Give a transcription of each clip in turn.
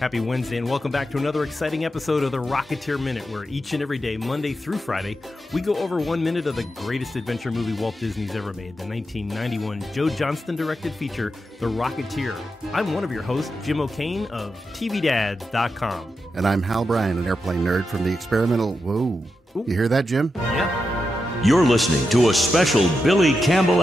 Happy Wednesday, and welcome back to another exciting episode of the Rocketeer Minute, where each and every day, Monday through Friday, we go over one minute of the greatest adventure movie Walt Disney's ever made, the 1991 Joe Johnston directed feature, The Rocketeer. I'm one of your hosts, Jim O'Kane of TVDads.com. And I'm Hal Bryan, an airplane nerd from the experimental. Whoa. You hear that, Jim? Yeah. You're listening to a special Billy Campbell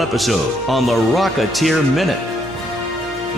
episode on the Rocketeer Minute.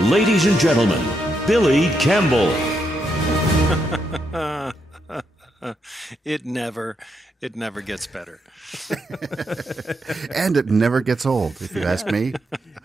Ladies and gentlemen, Billy Campbell. it never it never gets better. and it never gets old, if you ask me.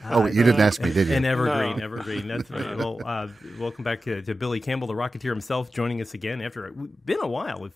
Oh, you didn't ask me, did you? An evergreen, no. evergreen. That's right. Well, uh, welcome back to, to, Billy Campbell, the Rocketeer himself, joining us again after it's been a while.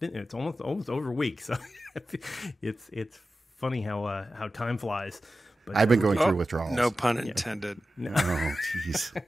Been, it's almost almost over a week, so it's it's funny how uh, how time flies. But, I've been going oh, through withdrawals. No pun intended. Yeah. No. Oh, jeez.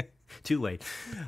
Too late.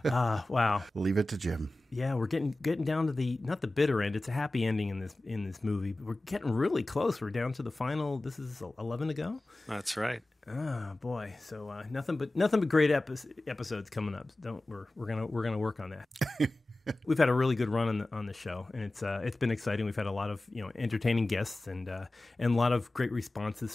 Uh, wow. Leave it to Jim. Yeah, we're getting getting down to the not the bitter end. It's a happy ending in this in this movie. We're getting really close. We're down to the final. This is eleven to go. That's right. Ah, boy. So uh, nothing but nothing but great epi- episodes coming up. Don't we're we're gonna we're gonna work on that. We've had a really good run on the on the show, and it's uh, it's been exciting. We've had a lot of you know entertaining guests and uh, and a lot of great responses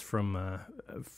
from uh,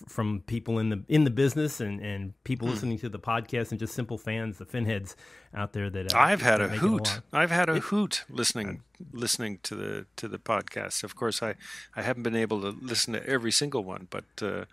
from people in the in the business and, and people hmm. listening to the podcast and just simple fans, the finheads out there that uh, I've had a hoot. I've had a it, hoot listening listening to the to the podcast. Of course, I, I haven't been able to listen to every single one, but uh,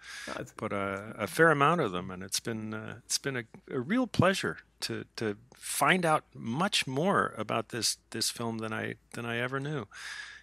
but uh, a fair amount of them, and it's been uh, it's been a, a, real pleasure to to find out much more about this this film than I than I ever knew,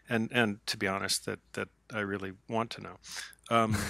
and and to be honest, that that I really want to know. Um,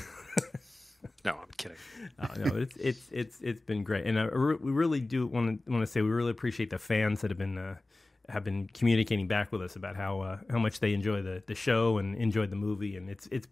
No, I'm kidding. uh, no, it's it's it's it's been great, and uh, we really do want to want to say we really appreciate the fans that have been uh, have been communicating back with us about how uh, how much they enjoy the the show and enjoyed the movie, and it's it's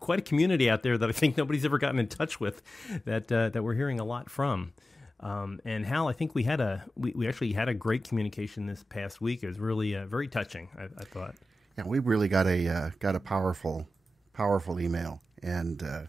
quite a community out there that I think nobody's ever gotten in touch with that uh, that we're hearing a lot from. Um, and Hal, I think we had a we, we actually had a great communication this past week. It was really uh, very touching. I, I, thought. Yeah, we really got a uh, got a powerful powerful email, and uh,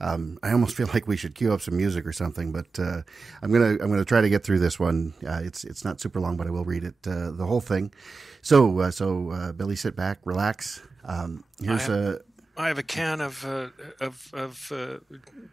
um, I almost feel like we should cue up some music or something, but uh, I'm gonna I'm gonna try to get through this one. Uh, it's it's not super long, but I will read it uh, the whole thing. So uh, so uh, Billy, sit back, relax. Um, here's a. I have a can of uh, of, of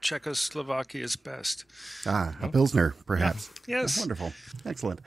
Czechoslovakia's best. Ah, a pilsner, perhaps. Yeah. Yes, wonderful, excellent.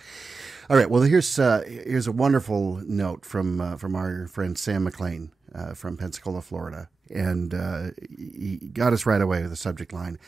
All right. Well, here's here's a wonderful note from from our friend Sam McLean from Pensacola, Florida and uh, he got us right away with the subject line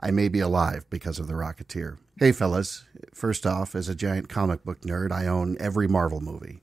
I may be alive because of the Rocketeer. Hey, fellas. First off, as a giant comic book nerd, I own every Marvel movie.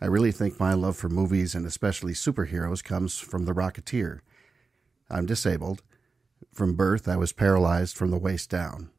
I really think my love for movies and especially superheroes comes from the Rocketeer. I'm disabled. From birth, I was paralyzed from the waist down.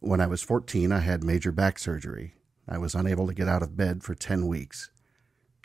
When I was 14, I had major back surgery. I was unable to get out of bed for 10 weeks.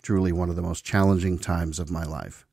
Truly one of the most challenging times of my life.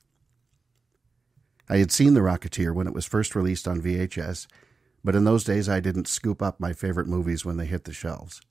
I had seen The Rocketeer when it was first released on VHS, but in those days I didn't scoop up my favorite movies when they hit the shelves.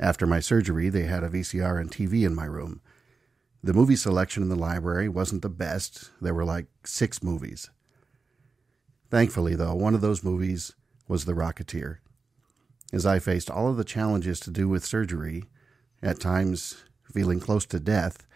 After my surgery, they had a VCR and TV in my room. The movie selection in the library wasn't the best, there were like six movies. Thankfully, though, one of those movies was The Rocketeer. As I faced all of the challenges to do with surgery, at times feeling close to death,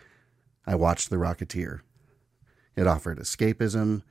I watched The Rocketeer. It offered escapism,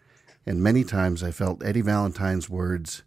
and many times I felt Eddie Valentine's words,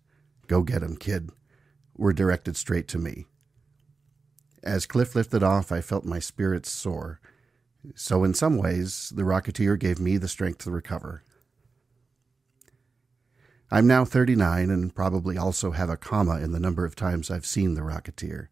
Go get him, kid, were directed straight to me. As Cliff lifted off, I felt my spirits soar. So, in some ways, the Rocketeer gave me the strength to recover. I'm now 39 and probably also have a comma in the number of times I've seen The Rocketeer.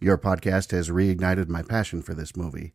Your podcast has reignited my passion for this movie.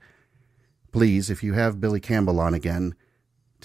Please, if you have Billy Campbell on again,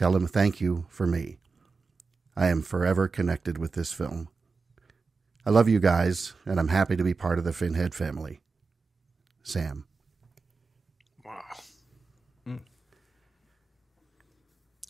Tell him thank you for me. I am forever connected with this film. I love you guys, and I'm happy to be part of the Finhead family. Sam. Wow. Mm.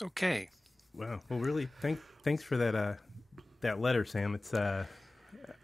Okay. Wow. Well, really, thank thanks for that uh, that letter, Sam. It's uh,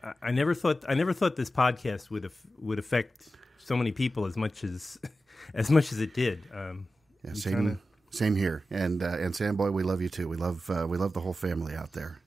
I, I never thought I never thought this podcast would af- would affect so many people as much as as much as it did. Um, yeah, same kinda, same here, and uh, and Sam Boy, we love you too. We love uh, we love the whole family out there.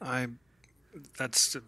I that's uh,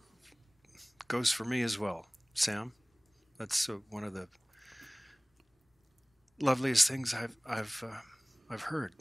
goes for me as well. Sam. That's uh, one of the loveliest things I've I've uh, I've heard.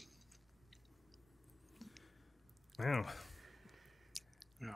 Wow. Yeah.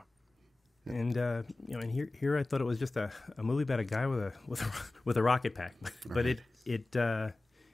And uh, you know, and here here I thought it was just a, a movie about a guy with a with a with a rocket pack, but it it. Uh,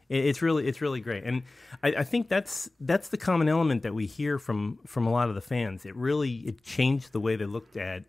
it- it's really it's really great, and I, I think that's that's the common element that we hear from from a lot of the fans. It really it changed the way they looked at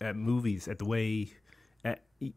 at movies, at the way at, y- y-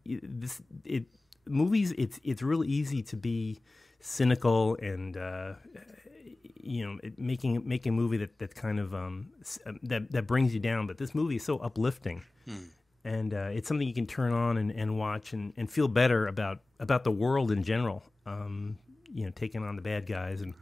this it movies. It's it's really easy to be cynical and uh, you know it, making making a movie that that kind of um, um, that that brings you down. But this movie is so uplifting, and uh, it's something you can turn on and, and watch and, and feel better about about the world in general. Um, you know, taking on the bad guys and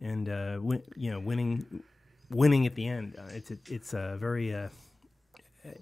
and uh, win, you know winning winning at the end. Uh, it's it's a very uh,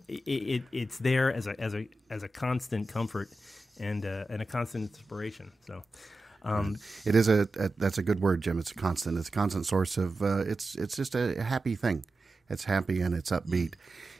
it, it it's there as a as a as a constant comfort and uh, and a constant inspiration. So. Um, It is a, a that's a good word, Jim. It's a constant. It's a constant source of. Uh, it's it's just a happy thing. It's happy and it's upbeat.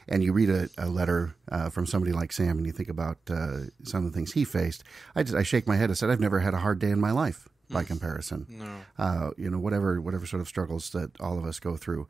And you read a, a letter uh, from somebody like Sam, and you think about uh, some of the things he faced. I just I shake my head. I said I've never had a hard day in my life by comparison. No. Uh, you know whatever whatever sort of struggles that all of us go through,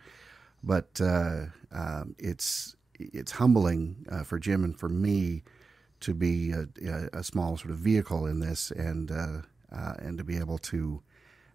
but uh, um, it's it's humbling uh, for Jim and for me to be a, a, small sort of vehicle in this and uh, uh, and to be able to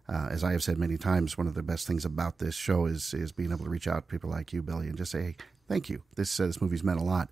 uh, as I have said many times, one of the best things about this show is is being able to reach out to people like you, Billy, and just say, "Hey, thank you. This uh, this movie's meant a lot."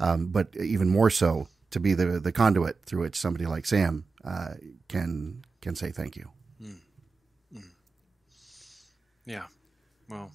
Um, but even more so, to be the the conduit through which somebody like Sam uh, can can say thank you. Yeah. Well,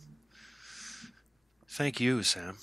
thank you, Sam.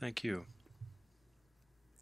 Thank you.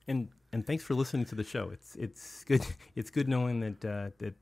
and and thanks for listening to the show. It's it's good it's good knowing that uh, that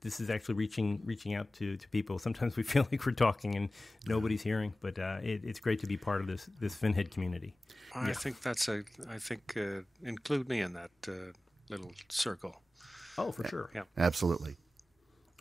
this is actually reaching reaching out to, to people. Sometimes we feel like we're talking and nobody's hearing, but uh, it, it's great to be part of this this Finhead community. I think that's a. I think uh, include me in that uh, little circle. Oh, for sure. Yeah. Absolutely.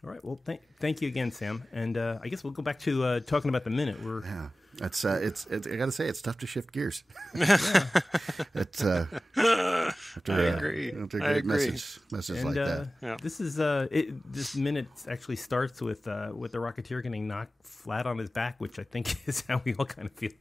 All right. Well, thank thank you again, Sam. And uh, I guess we'll go back to uh, talking about the minute. We're Yeah, it's uh, it's, it's I got to say it's tough to shift gears. it's uh, after, I uh, agree. after a I great agree. message message and like uh, that. Yeah. this is uh it, this minute actually starts with uh with the Rocketeer getting knocked flat on his back, which I think is how we all kind of feel.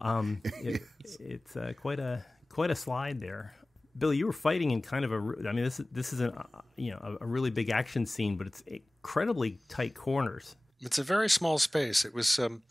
Um, it, it's uh, quite a quite a slide there. Billy, you were fighting in kind of a. I mean, this is this is an uh, you know a, a really big action scene, but it's incredibly tight corners. It's a very small space. It was um,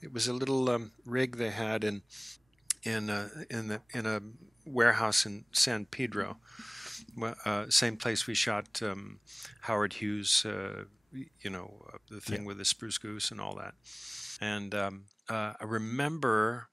it was a little um, rig they had in in uh, in the in a warehouse in San Pedro, uh, same place we shot um, Howard Hughes. Uh, you know uh, the thing with the spruce goose and all that. And um, uh, I remember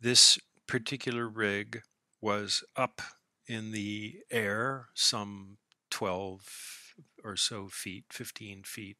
this particular rig was up in the air, some twelve or so feet, fifteen feet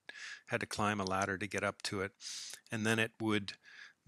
had to climb a ladder to get up to it, and then it would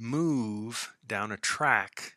move down a track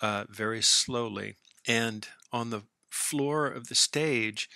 uh, very slowly. And on the floor of the stage,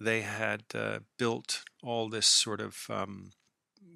they had uh, built all this sort of um,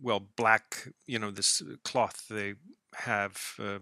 well black, you know, this cloth they have uh,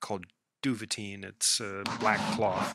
called duvetine. It's uh, black cloth,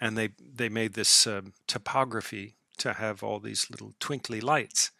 and they they made this um, topography to have all these little twinkly lights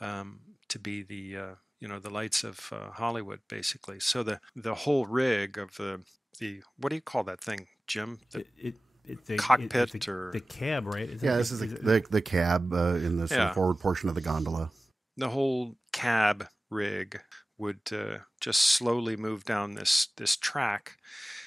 um, to be the uh, you know the lights of uh, Hollywood basically. So the the whole rig of the the what do you call that thing, Jim? The, It, it, it's a, Cockpit it's a- or- the cab, right? Is Yeah, this is the it- the, the cab uh, in the sort of Yeah. forward portion of the gondola. the whole cab rig would uh, just slowly move down this this track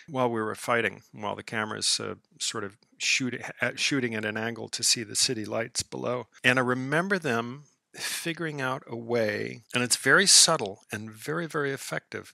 while we were fighting, while the cameras uh, sort of shooting at, shooting at an angle to see the city lights below. And I remember them figuring out a way, and it's very subtle and very very effective.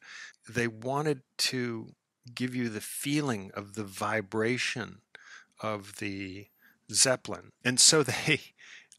They wanted to give you the feeling of the vibration of the zeppelin, and so they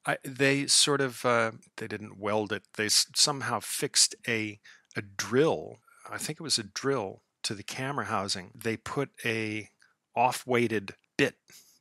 I, they sort of uh, they didn't weld it. They somehow fixed a a drill. I think it was a drill to the camera housing. They put a off-weighted bit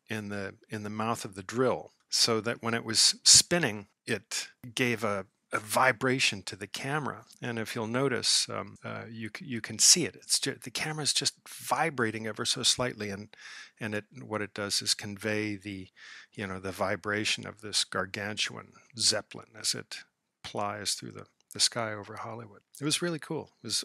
in the in the mouth of the drill, so that when it was spinning, it gave a a vibration to the camera. And if you'll notice, um, uh, you you can see it. It's just, the camera's just vibrating ever so slightly, and and it what it does is convey the you know the vibration of this gargantuan zeppelin as it plies through the the sky over Hollywood. It was really cool. It was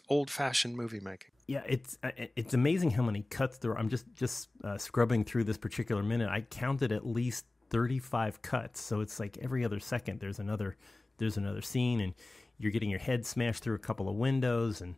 old fashioned movie making. Yeah, it's uh, it's amazing how many cuts there. Are. I'm just just uh, scrubbing through this particular minute. I counted at least 35 cuts, so it's like every other second there's another there's another scene, and you're getting your head smashed through a couple of windows, and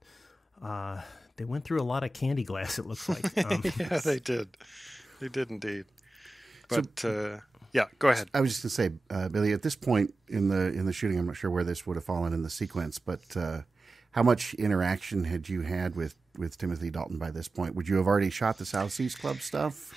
uh, they went through a lot of candy glass. It looks like. Um, yeah, they did. They did indeed. But so, uh, yeah, go ahead. I was just going to say, uh, Billy. At this point in the in the shooting, I'm not sure where this would have fallen in the sequence, but uh, how much interaction had you had with with Timothy Dalton by this point? Would you have already shot the South Seas Club stuff?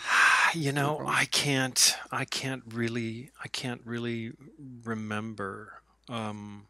You know, I can't. I can't really. I can't really remember. Um,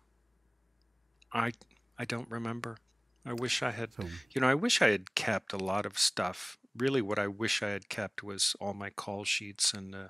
I I don't remember. I wish I had. So, you know, I wish I had kept a lot of stuff. Really, what I wish I had kept was all my call sheets and. Uh,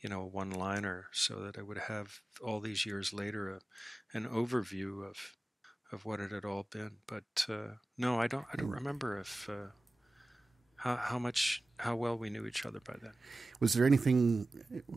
you know, one liner so that I would have all these years later a, an overview of of what it had all been. But uh, no, I don't. I don't hmm. remember if uh, how how much how well we knew each other by then. Was there anything?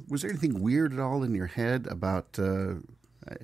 Was there anything weird at all in your head about? Uh,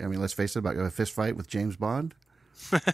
I mean, let's face it, about a fist fight with James Bond.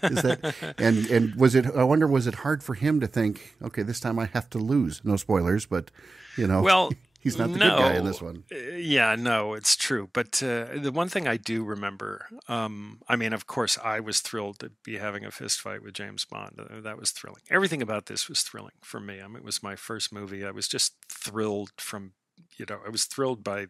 Is that and and was it? I wonder, was it hard for him to think? Okay, this time I have to lose. No spoilers, but you know. Well, He's not the no. good guy in this one. Uh, yeah, no, it's true. But uh, the one thing I do remember, um, I mean, of course, I was thrilled to be having a fist fight with James Bond. Uh, that was thrilling. Everything about this was thrilling for me. I mean, it was my first movie. I was just thrilled from you know, I was thrilled by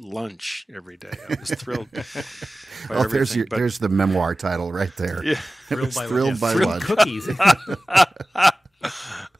lunch every day. I was thrilled. oh, there's your, but, there's the memoir title right there. Yeah, thrilled by, thrilled by thrilled lunch. Cookies.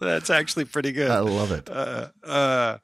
That's actually pretty good. I love it. Uh, uh,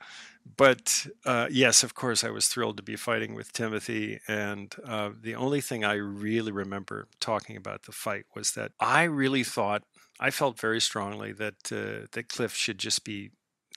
but uh, yes, of course, I was thrilled to be fighting with Timothy. And uh, the only thing I really remember talking about the fight was that I really thought, I felt very strongly that uh, that Cliff should just be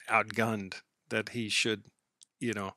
outgunned, that he should, you know,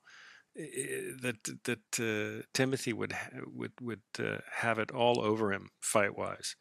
that that uh, Timothy would would would uh, have it all over him fight wise,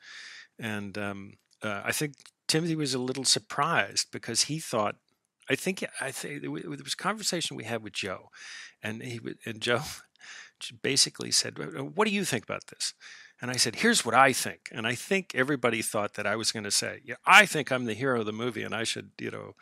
and um, uh, I think Timothy was a little surprised because he thought I think I think there was a conversation we had with Joe, and he and Joe basically said, "What do you think about this?" And I said, "Here's what I think." And I think everybody thought that I was going to say, "Yeah, I think I'm the hero of the movie, and I should, you know,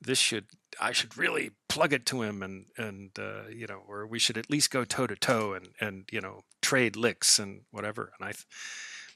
this should I should really plug it to him, and and uh, you know, or we should at least go toe to toe and and you know trade licks and whatever." And I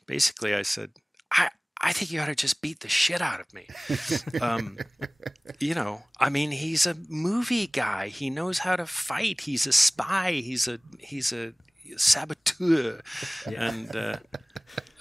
basically I said, "I I think you ought to just beat the shit out of me. um, you know, I mean, he's a movie guy. He knows how to fight. He's a spy. He's a he's a saboteur, yeah. and uh,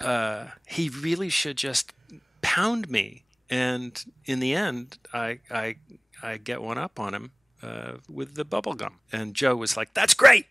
uh, he really should just pound me. And in the end, I I I get one up on him uh, with the bubble gum. And Joe was like, "That's great,"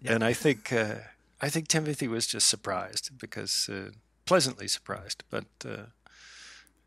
yeah. and I think uh, I think Timothy was just surprised because uh, pleasantly surprised, but uh,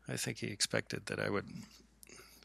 I think he expected that I would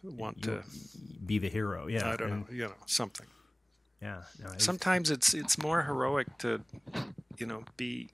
want you to be the hero. Yeah, I don't and, know, you know, something. Yeah. No, Sometimes it's it's more heroic to, you know, be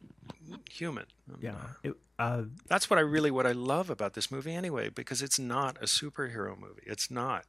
human. Yeah. It, uh, That's what I really what I love about this movie anyway, because it's not a superhero movie. It's not.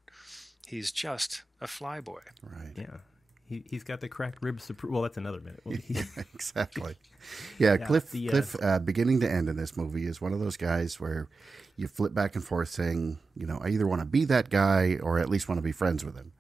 He's just a flyboy. Right. Yeah. He, he's got the cracked ribs to prove. Well, that's another minute. Well, yeah, exactly. Yeah, yeah Cliff. The, uh, Cliff, uh, beginning to end in this movie is one of those guys where you flip back and forth, saying, you know, I either want to be that guy or at least want to be friends with him.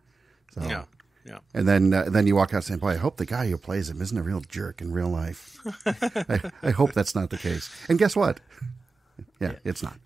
So, yeah. Yeah. And then, uh, then you walk out saying, "Boy, I hope the guy who plays him isn't a real jerk in real life." I, I, hope that's not the case. And guess what? Yeah, yeah. it's not.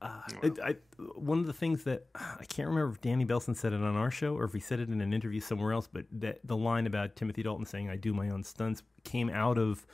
Uh, I, one of the things that I can't remember if Danny Bilson said it on our show or if he said it in an interview somewhere else, but that the line about Timothy Dalton saying "I do my own stunts" came out of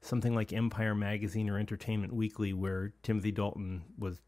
something like Empire Magazine or Entertainment Weekly, where Timothy Dalton was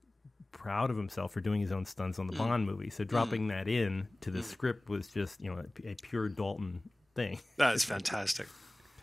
proud of himself for doing his own stunts on the mm. Bond movie. So dropping mm. that in to the mm. script was just you know a, a pure Dalton thing. That is fantastic.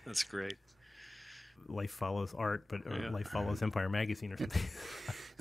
That's great life follows art, but yeah. life follows Empire magazine or something.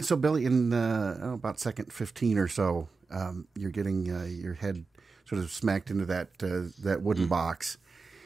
So, Billy, in uh, oh, about second fifteen or so, um, you're getting uh, your head sort of smacked into that uh, that wooden mm. box,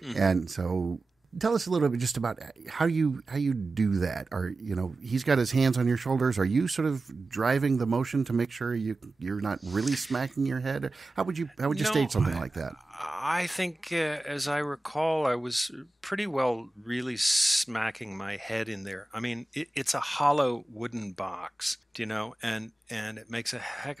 mm. and so tell us a little bit just about how you how you do that. Are you know he's got his hands on your shoulders? Are you sort of driving the motion to make sure you you're not really smacking your head? How would you how would you No, state something like that? I think, uh, as I recall, I was pretty well really smacking my head in there. I mean, it, it's a hollow wooden box, do you know, and and it makes a heck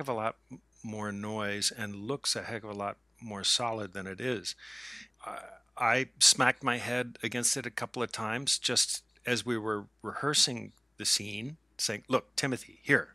of a lot more noise and looks a heck of a lot more solid than it is. Uh, I smacked my head against it a couple of times just as we were rehearsing the scene, saying, "Look, Timothy, here."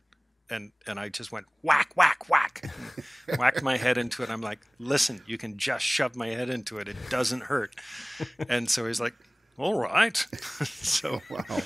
And, and I just went whack, whack, whack, whacked my head into it. I'm like, listen, you can just shove my head into it. It doesn't hurt. And so he's like, all right. so, Wow.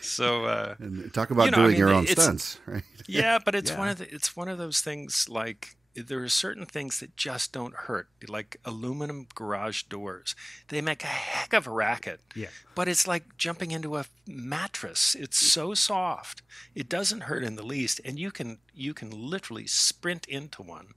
so, uh, And talk about You know, I doing mean, your own stunts, right? yeah, but it's Yeah. one of the, it's one of those things like there are certain things that just don't hurt, like aluminum garage doors. They make a heck of a racket. Yeah. But it's like jumping into a mattress. It's so soft. It doesn't hurt in the least, and you can you can literally sprint into one,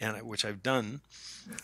and which I've done,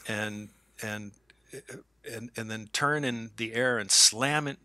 and and uh, and and then turn in the air and slam it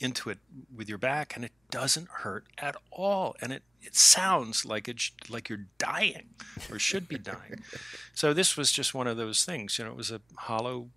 into it with your back, and it doesn't hurt at all, and it it sounds like it sh- like you're dying or should be dying. so this was just one of those things. You know, it was a hollow,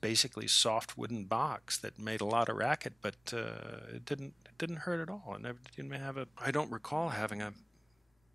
basically soft wooden box that made a lot of racket, but uh, it didn't it didn't hurt at all. I never didn't have a. I don't recall having a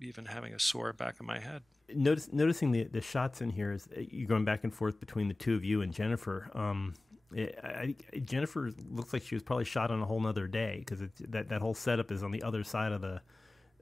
even having a sore back of my head. Notice, noticing the, the shots in here is uh, you're going back and forth between the two of you and Jennifer. Um, it, I, Jennifer looks like she was probably shot on a whole nother day because that, that whole setup is on the other side of the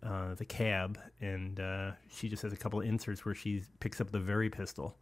uh, the cab, and uh, she just has a couple of inserts where she picks up the very pistol.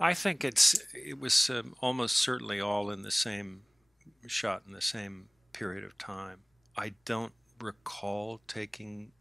I think it's it was um, almost certainly all in the same shot in the same period of time. I don't recall taking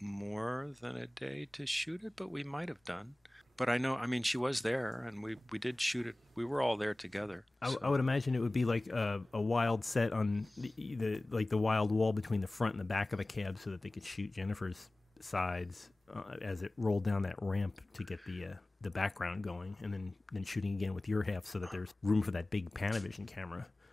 more than a day to shoot it, but we might have done. But I know, I mean, she was there, and we we did shoot it. We were all there together. I, so- I would imagine it would be like a, a wild set on the, the like the wild wall between the front and the back of the cab, so that they could shoot Jennifer's sides uh, as it rolled down that ramp to get the uh, the background going, and then then shooting again with your half, so that there's room for that big Panavision camera.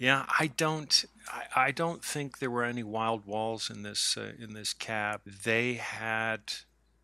Yeah, I don't. I, I don't think there were any wild walls in this uh, in this cab. They had,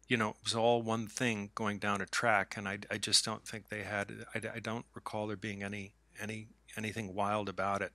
you know, it was all one thing going down a track, and I, I just don't think they had. I, I don't recall there being any any anything wild about it,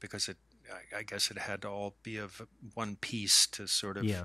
because it. I, I guess it had to all be of one piece to sort of Yeah.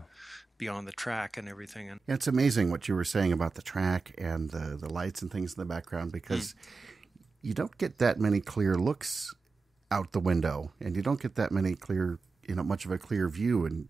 be on the track and everything. And it's amazing what you were saying about the track and the, the lights and things in the background because mm. you don't get that many clear looks out the window and you don't get that many clear you know much of a clear view and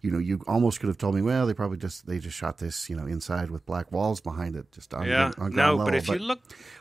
you know you almost could have told me well they probably just they just shot this you know inside with black walls behind it just on, yeah, on ground no, level. but if you look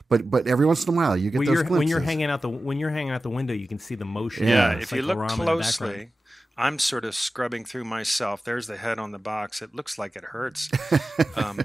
but but every once in a while you get When those you're when you're hanging out the when you're hanging out the window, you can see the motion. Yeah, of the if you look cyclorama in the background. closely, I'm sort of scrubbing through myself. There's the head on the box. It looks like it hurts. um,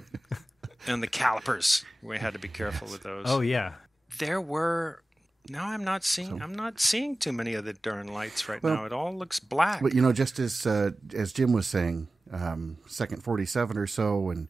and the calipers. We had to be careful with those. Oh yeah, There were. Now I'm not seeing. I'm not seeing too many of the darn lights right Well, now. It all looks black. But you know, just as uh, as Jim was saying, um, second forty-seven or so, and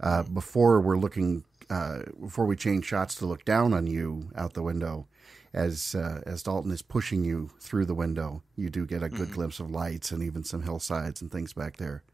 uh, before we're looking, uh, before we change shots to look down on you out the window, as uh, as Dalton is pushing you through the window, you do get a good glimpse of lights and even some hillsides and things back there,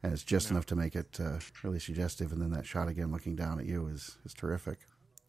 and it's just enough to make it uh, really suggestive. And then that shot again, looking down at you, is is terrific.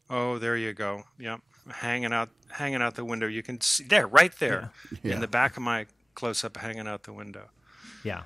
Oh, there you go. Yep, hanging out, hanging out the window. You can see there, right there, Yeah. in the back of my close-up, hanging out the window. yeah,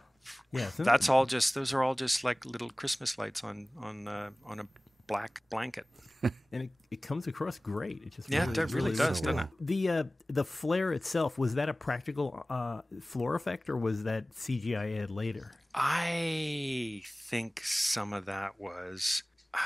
yeah. so- That's all. Just those are all just like little Christmas lights on on uh, on a black blanket. and it, it comes across great. It just Yeah, really, it really does, doesn't it? The uh, the flare itself was that a practical uh, floor effect or was that CGI added later? I think some of that was.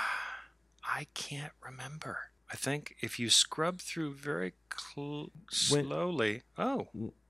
I can't remember. I think if you scrub through very cl- When- slowly. Oh,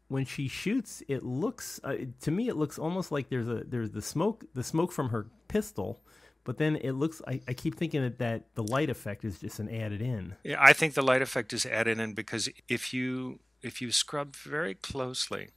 When she shoots, it looks uh, to me it looks almost like there's a there's the smoke the smoke from her pistol, but then it looks I, I keep thinking that, that the light effect is just an added in. yeah. I think the light effect is added in because if you if you scrub very closely,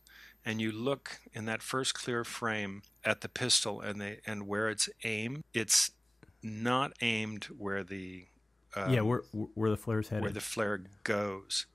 and you look in that first clear frame at the pistol and they and where it's aimed, it's not aimed where the um, yeah, where where the flares headed. where the flare goes.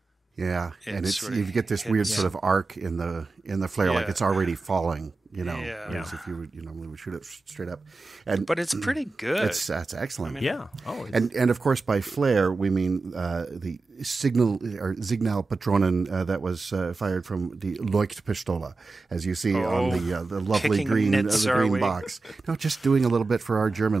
Yeah, and It's it's sort of- you get this weird it's- sort of arc in the in the flare, like it's already falling. You know, Yeah. as if you would you know would shoot it straight up, and But it's pretty good. it's that's excellent. Yeah. Oh, and and of course by flare we mean uh, the signal or signal patronen uh, that was uh, fired from the Leuchtpistole, as you see on Oh, the uh, the lovely kicking green uh, the green box. No, just doing a little bit for our German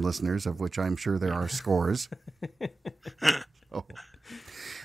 listeners, of which I'm sure there are scores.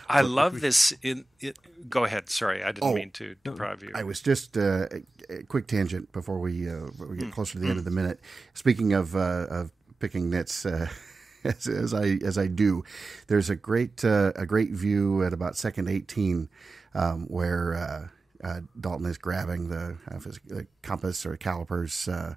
I love this. In it, go ahead. Sorry, I didn't Oh, mean to deprive you. I was just uh, a, quick tangent before we uh, we get closer to the end of the minute. Speaking of uh, of picking nits, uh, as, as I as I do, there's a great uh, a great view at about second eighteen um, where uh, uh, Dalton is grabbing the, his, uh, compass or calipers uh,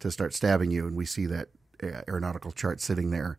to start stabbing you, and we see that aeronautical chart sitting there,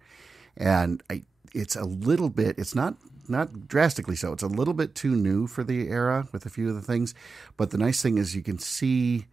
and I it's a little bit it's not not drastically so. It's a little bit too new for the era with a few of the things but the nice thing is you can see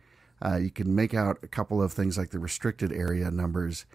uh, you can make out a couple of things like the restricted area numbers.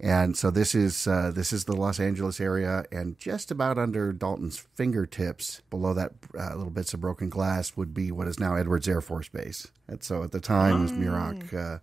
And so this is uh, this is the Los Angeles area, and just about under Dalton's fingertips, below that uh, little bits of broken glass, would be what is now Edwards Air Force Base. And so at the time, it was Muroc, uh,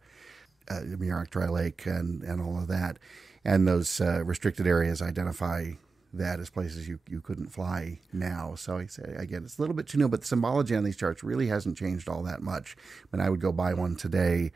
uh, Muroc Dry Lake, and and all of that, and those uh, restricted areas identify that as places you, you couldn't fly now. So I say again, it's a little bit too new, but the symbology on these charts really hasn't changed all that much. When I would go buy one today,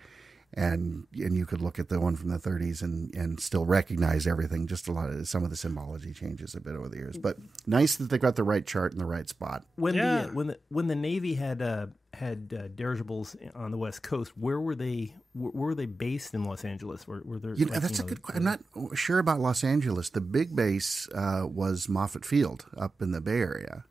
and and you could look at the one from the 30s and and still recognize everything. Just a lot of some of the symbology changes a bit over the years, but nice that they got the right chart in the right spot. when Yeah. the when the when the Navy had uh, had uh, dirigibles on the West Coast, where were they? Where, where were they based in Los Angeles? Were, were there? You know, like, that's you a good. que- I'm not sure about Los Angeles. The big base uh, was Moffett Field up in the Bay Area.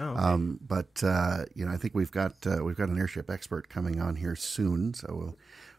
Oh, okay. Um, but uh, you know, I think we've got uh, we've got an airship expert coming on here soon, so we'll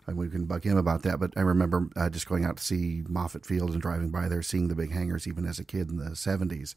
and we can bug him about that. But I remember uh, just going out to see Moffett Field and driving by there, seeing the big hangars, even as a kid in the '70s.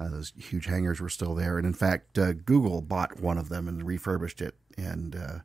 Uh, those huge hangars were still there, and in fact, uh, Google bought one of them and refurbished it, and uh,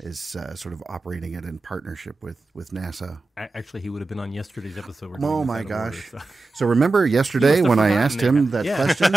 is uh, sort of operating it in partnership with with NASA. Actually, he would have been on yesterday's episode. Oh my of order, gosh! so. So remember yesterday when I asked it. him that Yeah. question?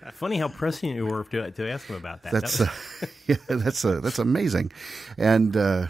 Funny how pressing you were to, to ask him about that. That's That uh, yeah, that's uh, that's amazing. And uh,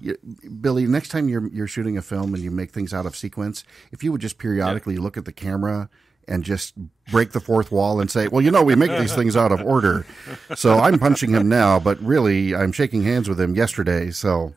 you, Billy, next time you're you're shooting a film and you make things out of sequence, if you would just periodically look at the camera and just break the fourth wall and say, "Well, you know, we make these things out of order." So I'm punching him now, but really, I'm shaking hands with him yesterday. So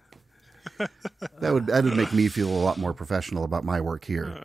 that would that would make me feel a lot more professional about my work here.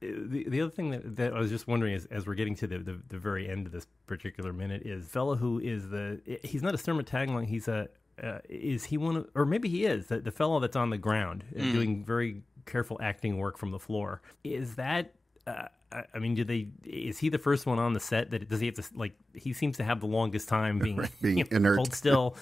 the, the other thing that, that I was just wondering is as we're getting to the, the, the very end of this particular minute is fellow who is the he's not a Sturmabteilung he's a uh, is he one of, or maybe he is the, the fellow that's on the ground uh, doing very careful acting work from the floor is that uh, I- I mean, do they? Is he the first one on the set? That does he have to like? He seems to have the longest time being, being you know, inert. hold still.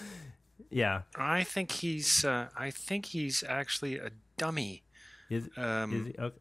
Yeah, I think he's. Uh, I think he's actually a dummy. is Um, is he? Okay.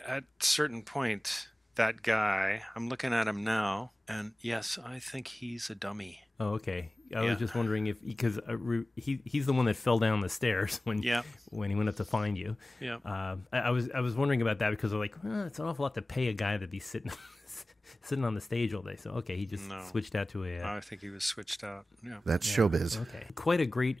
at certain point, that guy. I'm looking at him now, and yes, I think he's a dummy. Oh, okay. I Yeah. was just wondering if because uh, he he's the one that fell down the stairs when Yeah. when he went up to find you. Yeah. Uh, I, I was I was wondering about that because I'm like, well, it's an awful lot to pay a guy to be sitting sitting on the stage all day. So okay, he just No. switched out to a. Uh, I think he was switched out. Yeah. That's showbiz. okay, quite a great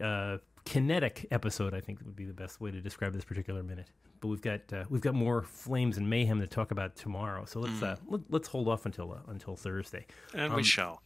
uh, kinetic episode. I think would be the best way to describe this particular minute. But we've got uh, we've got more flames and mayhem to talk about tomorrow. So let's uh, let, let's hold off until uh, until Thursday. And Um, we shall.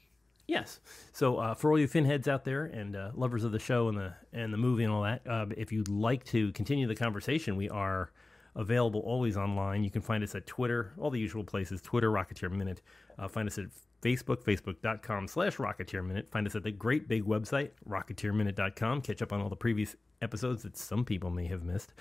Yes. So uh, for all you finheads out there and uh, lovers of the show and the and the movie and all that, uh, if you'd like to continue the conversation, we are available always online. You can find us at Twitter, all the usual places. Twitter, Rocketeer Minute. Uh, find us at Facebook, facebook.com slash Rocketeer Minute. Find us at the great big website, rocketeerminute.com. Catch up on all the previous episodes that some people may have missed.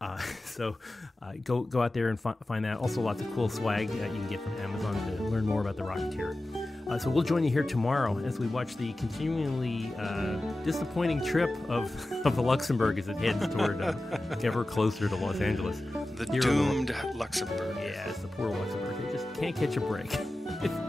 Uh, so uh, go go out there and fi- find that. Also, lots of cool swag uh, you can get from Amazon to learn more about the Rocketeer. Uh, so we'll join you here tomorrow as we watch the continually uh, disappointing trip of, of the Luxembourg as it heads toward uh, ever closer to Los Angeles. The Here on the- doomed Luxembourg. Yeah, it's the poor Luxembourg. They just can't catch a break.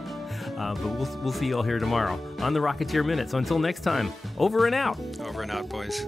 uh, but we'll, we'll see you all here tomorrow on the Rocketeer Minute. So until next time, over and out. Over and out, boys.